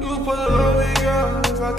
You put love in if I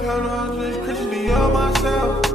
myself.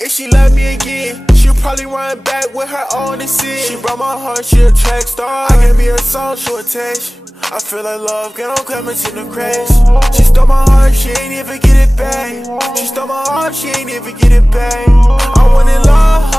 If she love me again, she'll probably run back with her own decision. She brought my heart, she a track star. I can be a song, she a text. I feel like love, get on coming the crash. She stole my heart, she ain't even get it back. She stole my heart, she ain't even get it back. I wanna love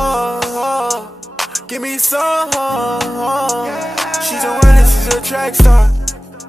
give me some. She's a runner, she's a track star.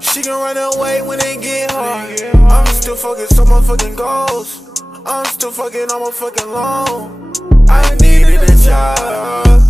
She can run away when it get hard. I'm still focused on my fucking goals. I'm still fucking on my fucking loan. I needed a job.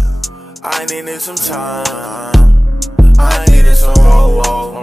I needed some time. I needed some whoa whoa.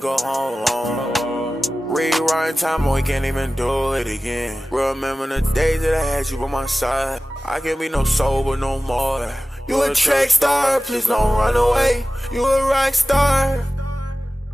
Go home. Rewrite time, we can't even do it again. Remember the days that I had you by my side. I can't be no sober no more. You a track star, please don't run away. You a rock star.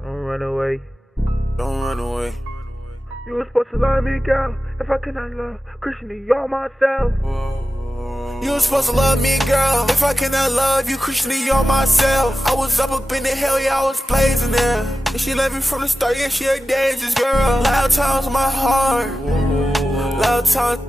Don't run away. Don't run away. You were supposed to love me, girl. If I could not love Christian Dior myself. You was supposed to love me, girl. If I cannot love you, Christian Dior myself. I was up up in the hell, yeah, I was blazing there. And she left me from the start, yeah, she a dangerous girl. Loud times my heart. Loud times.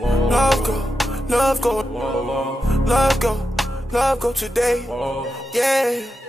Love go, love go, love go, love go today. Yeah.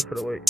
for the week.